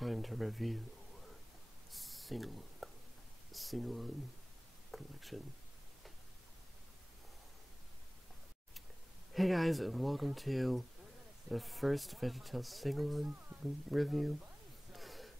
time to review single single collection. Hey guys, and welcome to the first VeggieTales single review.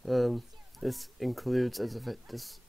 Um, this includes as a vet this.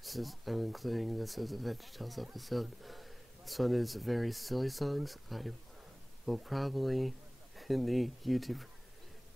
This is I'm including this as a VeggieTales episode. This one is very silly songs. I will probably in the YouTube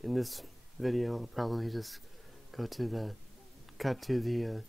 in this video I'll probably just go to the cut to the uh,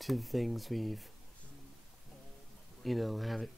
to the things we've you know haven't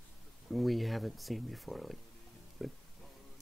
we haven't seen before like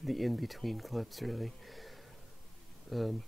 the, in between clips really. Um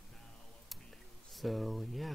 so yeah.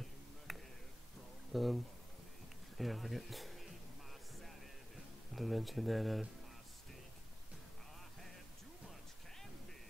Um yeah I forget. To mention that uh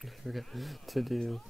I forgot to do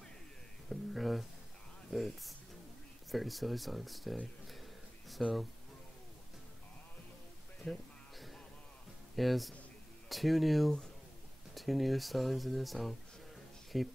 uh, it's very silly songs today. So, yeah. He has two new, two new songs in this. I'll keep,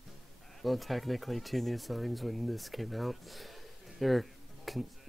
well, technically two new songs when this came out. They're,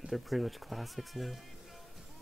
they're pretty much classics now.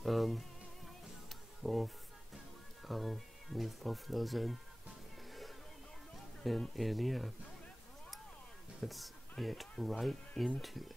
Um, well, I'll leave both of those in. And, and yeah, let's get right into it.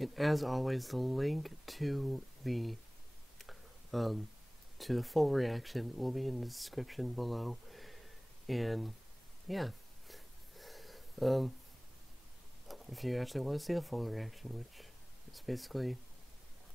And as always, the link to the um, to the full reaction will be in the description below. And yeah, um, if you actually want to see the full reaction, which is basically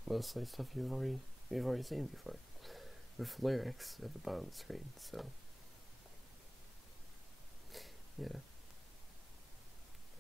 mostly stuff you've already you've already seen before, with lyrics at the bottom of the screen. So yeah.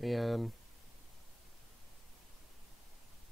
Yeah, um,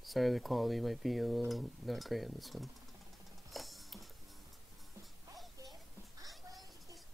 sorry the quality might be a little not great on this one.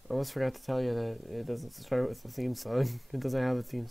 I almost forgot to tell you that it doesn't start with the theme song. it doesn't have a theme.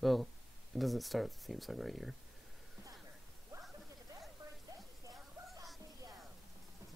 Well, it doesn't start with the theme song right here.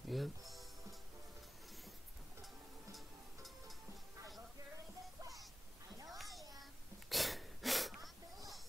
Yep.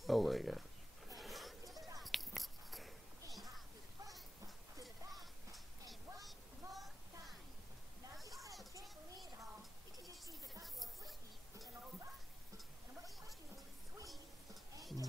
Oh my god.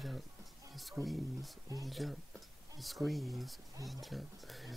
Jump, squeeze, and jump, squeeze, and jump,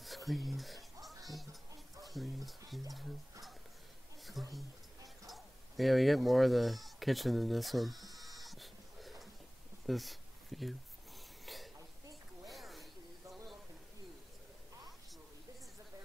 squeeze, squeeze, and jump, squeeze. Yeah, we get more of the kitchen than this one this view.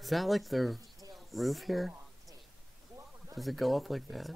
Is that like the roof here? Does it go up like that?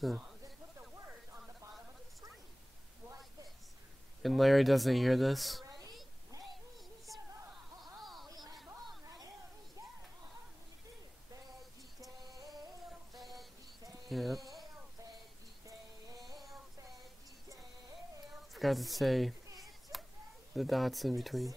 Huh. And Larry doesn't hear this? Yep. Forgot to say the dots in between.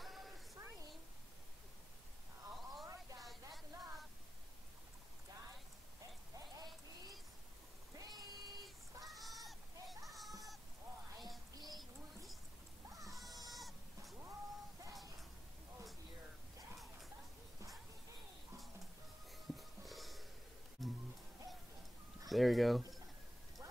there we go.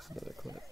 another clip.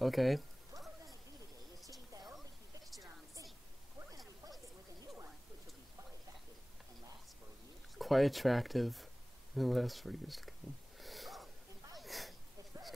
Okay. Quite attractive. It'll last for years to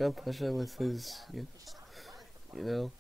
come. Push it with his, you know.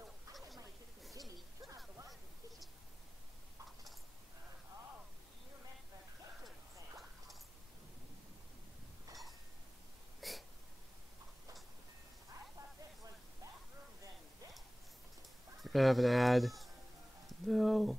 Gonna have an ad. No.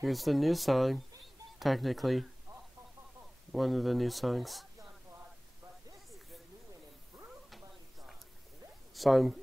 Here's the new song, technically. One of the new songs. So I'm,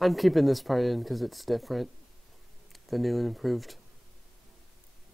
I'm keeping this part in because it's different. the new and improved.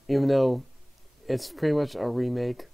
Even though it's pretty much a remake,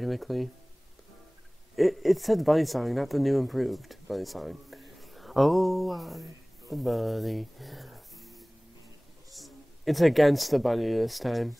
technically. It it said Bunny Song, not the new improved Bunny Song. Oh, I, the bunny. It's against the bunny this time.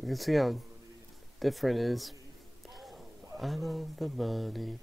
You can see how different it is. I love the bunny.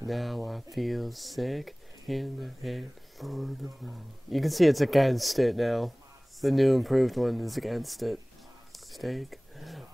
Now I feel sick in the head for the bunny. You can see it's against it now. The new improved one is against it. Steak.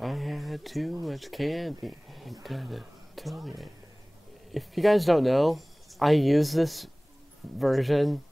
I had too much candy. If you guys don't know, I use this version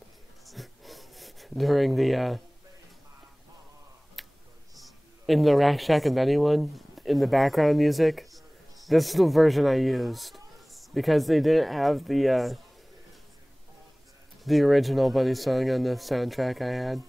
during the uh, in the Rack Shack and Benny one in the background music. This is the version I used because they didn't have the uh, the original Bunny song on the soundtrack I had.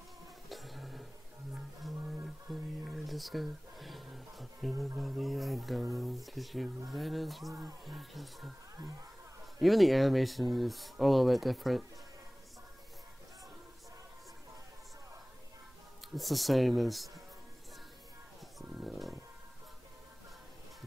Even the animation is a little bit different. It's the same as no.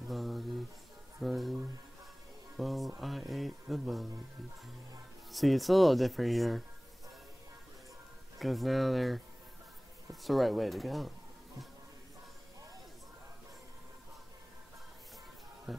Bunny, bunny. Oh, I ate the bunny. See, it's a little different here. Because now they're. That's the right way to go.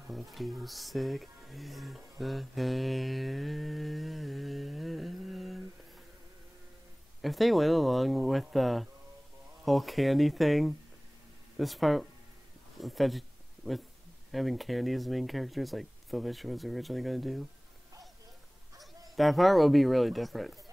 Make you sick in the head. If they went along with the whole candy thing, this part with, veg- with having candy as the main characters, like Phil was originally going to do, that part would be really different.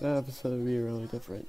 that episode would be really different.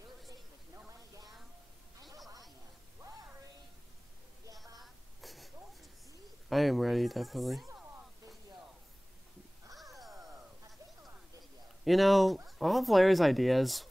I am ready, definitely. You know, all of Larry's ideas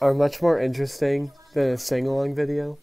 are much more interesting than a sing-along video.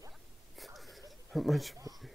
much more.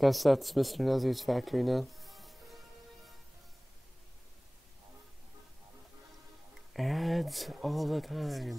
Guess that's Mr. Nezzer's factory now. Ads all the time.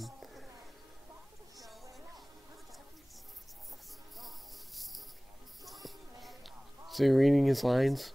So you're reading his lines?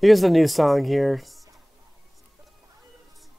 Here's the new song here.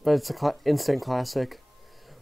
But it's a cl instant classic.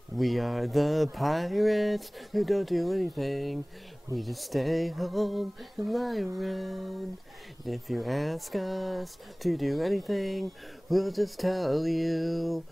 We are the pirates who don't do anything. We just stay home and lie around. And if you ask us to do anything, we'll just tell you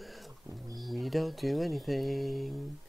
we don't do anything.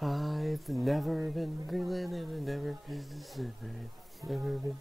I've never been to Greenland and I've never been Never been.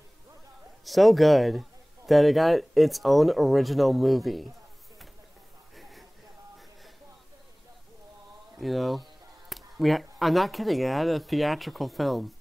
So good that it got its own original movie. You know, we. I'm not kidding. It had a theatrical film.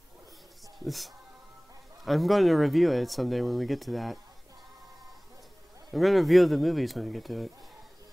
This, I'm going to review it someday when we get to that. I'm going to review the movies when we get to it.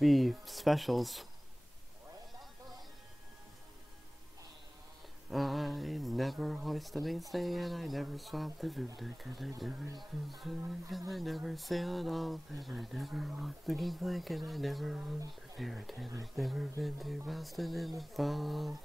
Be specials. I never hoist the mainstay and I never swap the poop deck and I never and I never sail at all and I never walk the gangplank and I never run the ferret and I've never been to Boston in the fall.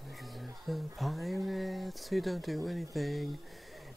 The pirates who don't do anything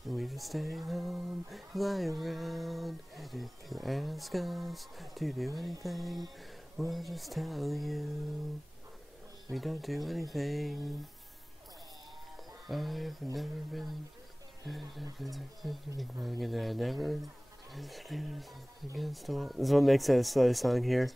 and we just stay home and lie around and if you ask us to do anything we'll just tell you we don't do anything. I've never been wrong and I never against the wall. This is what makes it a slow song here.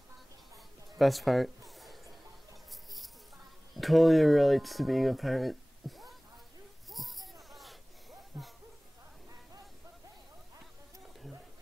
Best part. Totally relates to being a pirate.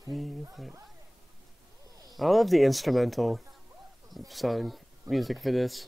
Being a pirate. I love the instrumental song music for this.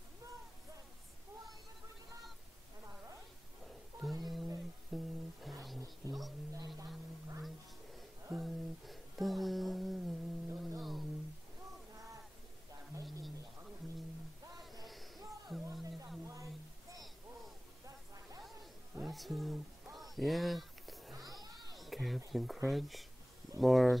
crunch. More.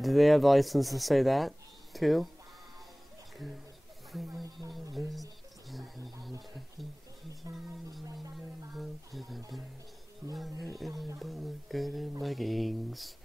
Do they have license to say that too? Good in leggings.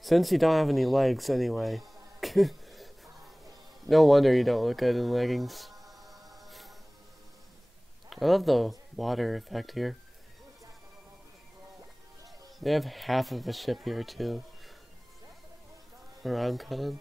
Since you don't have any legs anyway. no wonder you don't look good in leggings. I love the water effect here. They have half of a ship here too. Con.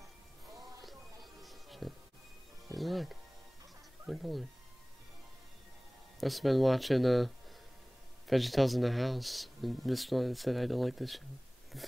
Shit. Look. Look at I've been watching uh VeggieTales in the House and Mr. One said I don't like this show.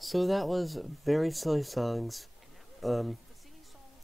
so that was very silly songs. Um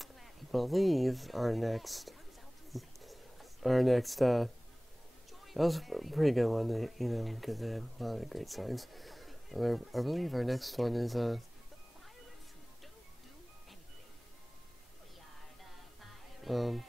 I believe our next our next uh that was a pretty good one, you know, because they had a lot of great songs. I, believe our next one is, uh, um,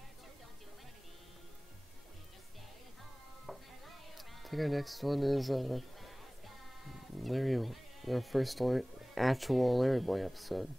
I think our next one is, uh, Larry, our first actual Larry Boy episode.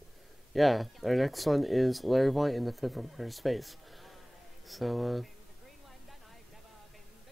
Yeah, our next one is Larry Boy in the Fib from Outer Space. So, uh,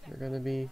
we're gonna be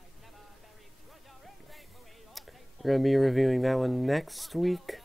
we're gonna be reviewing that one next week.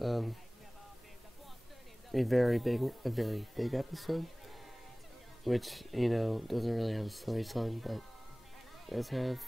Um, a very big, a very big episode, which you know doesn't really have a story song, but does have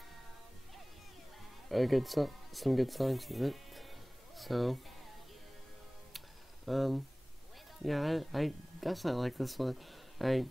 a good so some good songs in it. So, um, yeah, I, I guess I like this one. I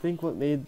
think what made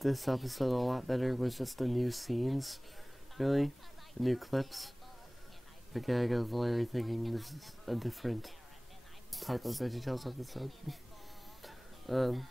this episode a lot better was just the new scenes, really, new clips. The gag of Larry thinking this is a different type of VeggieTales episode. um,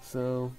so,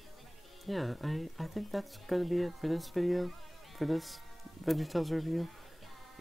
yeah, I, I think that's gonna be it for this video, for this VeggieTales review,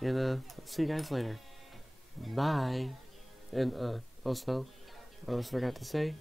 and uh, see you guys later. Bye! And uh, also, I almost forgot to say,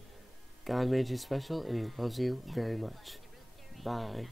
God made you special and he loves you very much. Bye.